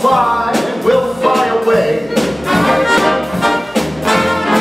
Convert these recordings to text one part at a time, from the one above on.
fly, we'll fly away.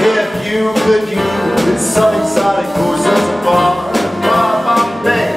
If you could use some exotic cruisers far from Bombay,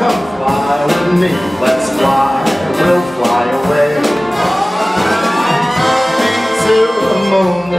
come fly with me, let's fly, we'll fly away. To the moon,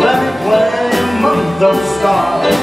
let me play among those stars.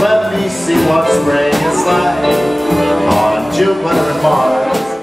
Let me see what spring is like on Jupiter and Mars.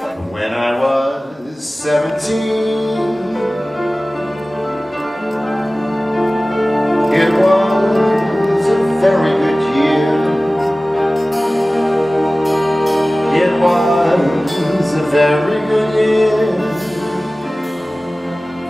Very good year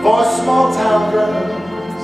for small town girls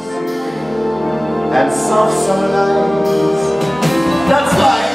and soft summer nights. That's right.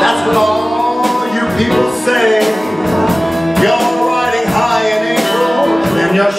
That's what all you people say. You're riding high in April and you're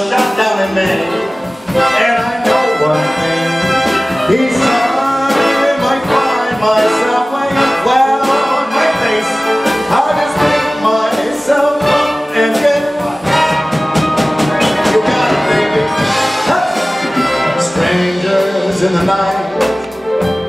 In the night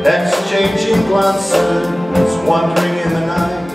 exchanging glances, wandering in the night.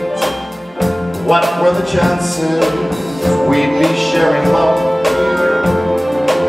What were the chances we'd be sharing love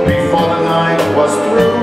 before the night was through?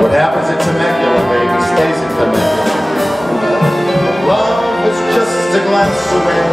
What happens in Temecula, baby, stays in Temecula. Love is just a glance away,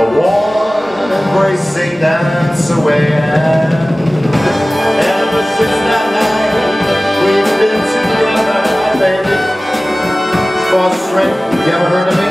a warm, embracing dance away. And ever since that ever heard of me?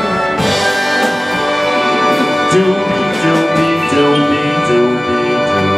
Doobie doobie doobie doobie doo.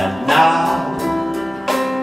And now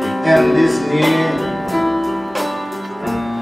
the end is near,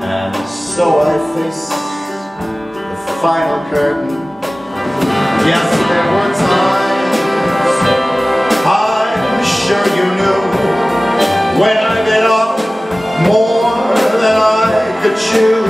and so I face the final curtain. Yes, there were more than I could chew.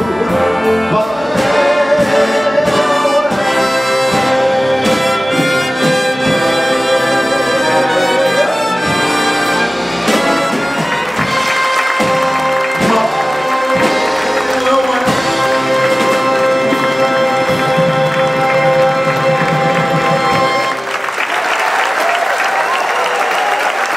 But